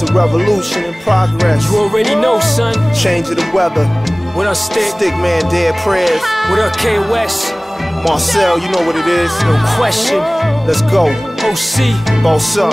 It's a revolution in progress. You already know, son. Change of the weather. What up, Stic? Stick man, Dead Prez. What up, K West? Marcel, you know what it is. No question. Let's go. OC. Boss up.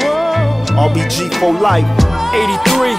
RBG for life. 83.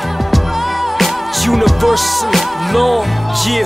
Universal law. Yeah.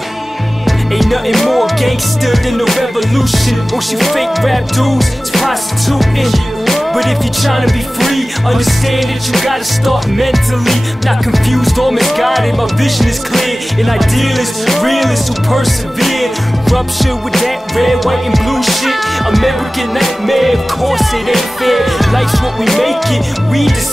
Ain't nothing more gangster than the revolution. Most you fake rap dudes is prostituting. But if you're trying to be free, understand that you gotta start mentally. Not confused or misguided, my vision is clear. An idealist, realist who persevered. Rupture with that red, white, and blue shit. American nightmare, of course it ain't fair. Life's what we make it. We decide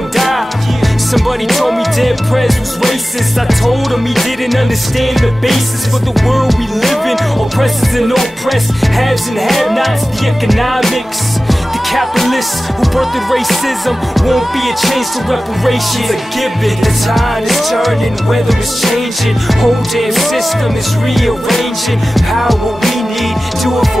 understand the basis for the world we live in. Oppressors and oppressed, haves and have-nots, the economics. The capitalists who birthed racism won't be a change to reparations. A given. The tide is turning, weather is changing. Whole damn system is rearranging. Power we need, do it for.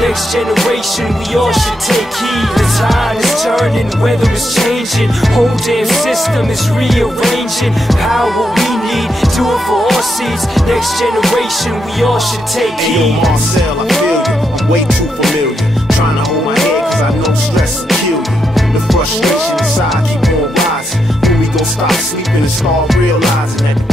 Next generation, we all should take heed. The tide is turning, weather is changing. Whole damn system is rearranging. Power we need, do it for all seeds. Next generation, we all should take heed. Hey. Marcel, I feel you. I'm way too familiar. Trying to hold my head, cause I know stress will kill you. The frustration inside keep on rising. When we gon' stop sleeping and start realizing that the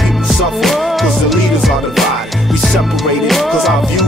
people suffer, cause the leaders are divided. We separated, cause our views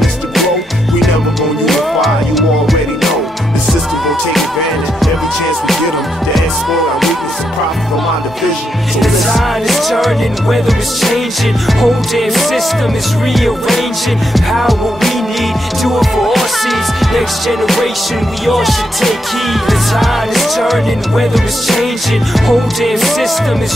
the to grow, we never gon' unify. You already know the system gon' take advantage every chance we get them. To exploit our weakness and profit from our division. So The tide is turning, weather is changing. Whole damn system is rearranging. Power we need, do it for all seeds. Next generation, we all should take heed. The tide is turning, weather is changing. Whole damn system is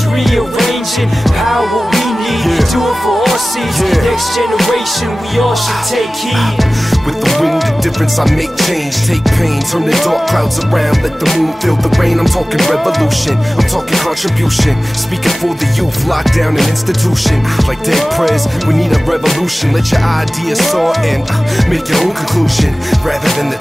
rearranging. Power we need, do it for all seeds. Next generation, we all should take heed. With the wind, the difference I make change, take pain, turn the dark clouds around, let the moon feel the rain. I'm talking revolution, I'm talking contribution. Speaking for the youth, locked down an institution. Like Dead Prez, we need a revolution. Let your ideas soar and make your own conclusion. Rather than the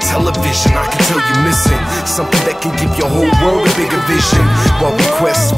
television, I can tell you missing something that can give your whole world a bigger vision.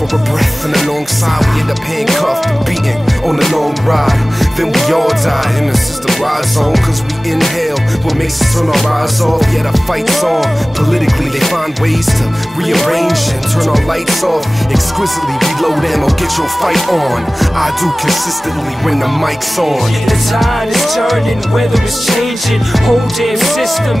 For a breath, and alongside we end up handcuffed and beaten on a long ride. Then we all die in the system rise zone, cause we inhale what makes us turn our eyes off. Yet our fight's on. Politically, they find ways to rearrange and turn our lights off. Exquisitely we reload ammo, get your fight on. I do consistently when the mic's on. The tide is turning, weather is changing. Whole damn system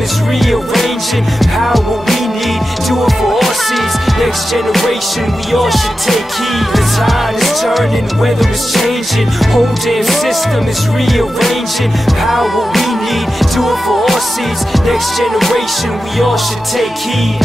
is rearranging. Power we need, do it for all seeds. Next generation, we all should take heed. The tide is turning, weather is changing. Whole damn system is rearranging. Power we need, do it for all seeds. Next generation, we all should take heed.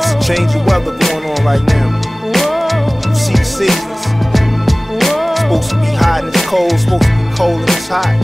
It's a change of weather going on right now. You see the seasons. Supposed to be hot and it's cold, supposed to be cold and it's hot.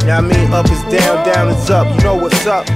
You know what I mean? Up is down, down is up. You know what's up.